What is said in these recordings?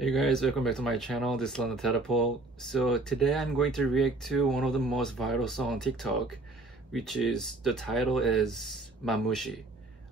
Hey guys, welcome back to my channel. This is London Tadpole. So today I'm going to react to one of the most viral songs on TikTok, which is the title is Mamushi.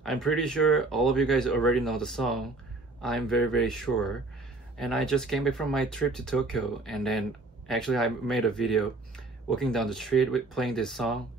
I'm pretty sure all of you guys already know the song. I'm very very sure. And I just came back from my trip to Tokyo and then actually I made a video walking down the street with playing this song.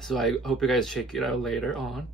So I hope you guys check it out later on.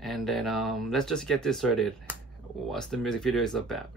And then um, let's just get this started. What's the music video is about.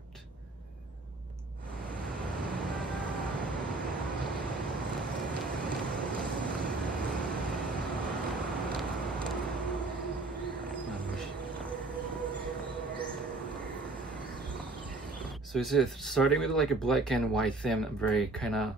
So is it starting with like a black and white theme, very kind of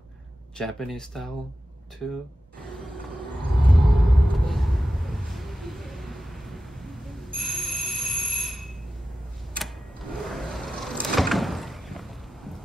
Japanese style too?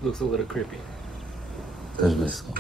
Looks a little creepy. 大丈夫ですか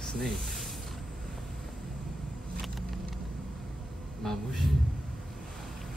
Snake.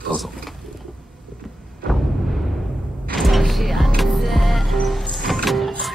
どうぞ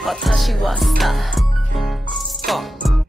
私はスタースター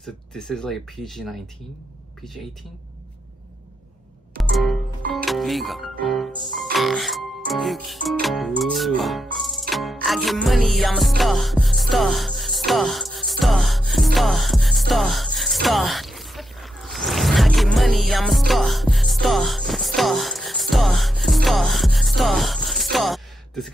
So this is like PG-19? PG-18? ミガ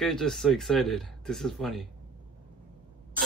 guy is just so excited. This is funny.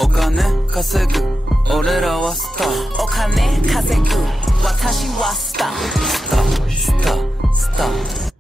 お金稼ぐ俺らはスターお金稼ぐ私はスタースタースタースター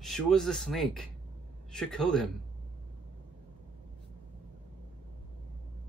She was the snake. She killed him.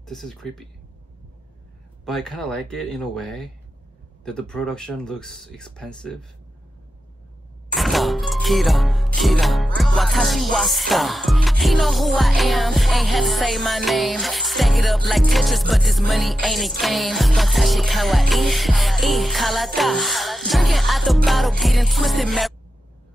This is creepy. But I kind of like it in a way that the production looks expensive. スターキラキラ私はスター He know who I am, ain't had to say my name. Stack it up like Tetris, but this money ain't a game. Watashi kawaii, e kalata. Drinking out the bottle, getting twisted.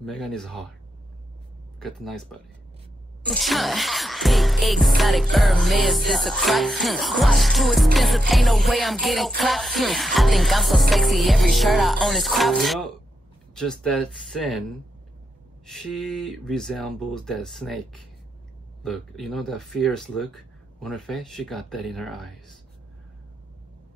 Megan is hot. Got the nice body. Big exotic Hermes, this a crop. Hmm. Watch too expensive, ain't no way I'm getting clapped. Hmm. I think I'm so sexy, every shirt I own is cropped. You know, just that sin, she resembles that snake. Look, you know that fierce look on her face? She got that in her eyes.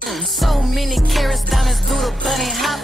Mm, so many carrots, diamonds, do the bunny hop.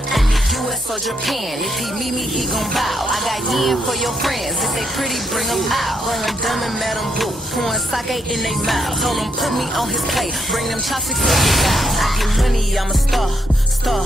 US or Japan. If he meet me, he gon' bow. I got yen for your friends. If they pretty, bring them out. Wearing dumb and Madam. Pouring sake in mouth. Told him put me on his plate. Bring them chopsticks to the. I get money, I'm a star, star,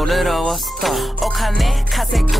俺らはスターお金稼ぐ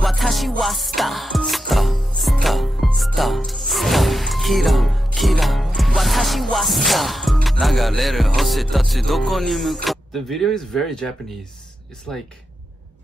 私はスタースタースタースタースターキラキラ私はスター流れる星たちどこに向か The video is very Japanese. It's like,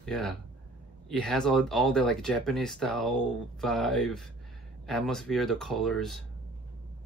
yeah, it has all, all the like Japanese style vibe, atmosphere, the colors.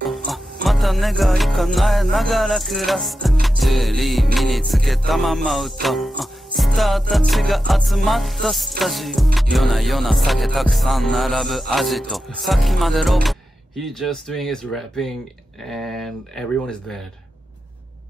あまた願い叶えながら暮らすジュエリー身につけたまま歌うあス ターたちが集まったスタジオ。夜な夜な酒たくさん並ぶアジト。さっきまでロボ He just doing his rapping and everyone is dead.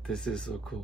This is so cool.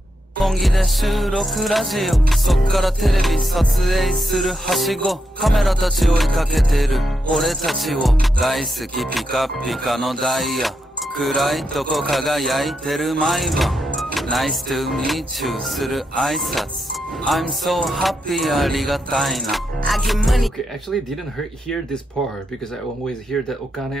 本気で収録ラジオ。そっからテレビ撮影するはしご。カメラたち追いかけてる。俺たちを大好きピカピカのダイヤ。暗いとこ輝いてる毎晩 Nice to meet you する挨拶 I'm so happy ありがたいな I get money Okay, actually didn't hear, hear this part because I always hear that okane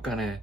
okane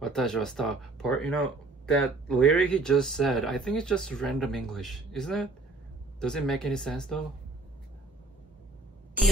watashi wa star part. You know, that lyric he just said, I think it's just random English, isn't it? Does it make any sense though?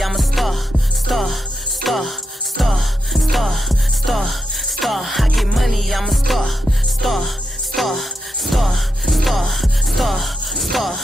I'm a star, star, star, star, star, star, star. I get money, I'm a star, star,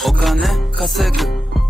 お金稼ぐ。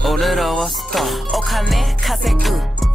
俺らはスター。お金稼ぐ。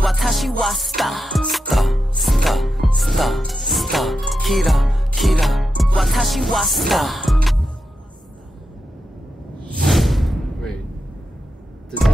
私はスター。スタースタースタースター。キラキラ。私はスター。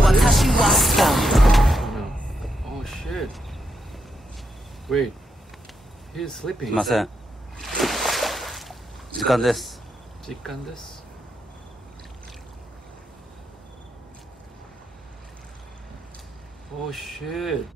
私はスター。いません。時間です。時間です。Oh shit.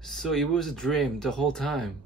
So it was a dream the whole time.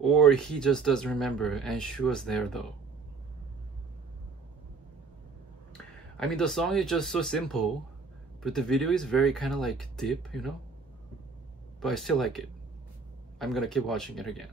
Or he just doesn't remember and she was there though. I mean, the song is just so simple, but the video is very kind of like deep, you know? But I still like it. I'm gonna keep watching it again.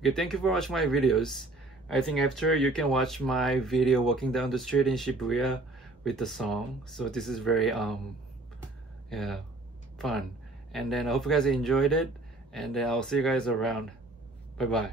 Okay, thank you for watching my videos. I think after you can watch my video walking down the street in Shibuya with the song. So this is very um yeah fun. And then I hope you guys enjoyed it. And then I'll see you guys around. Bye bye.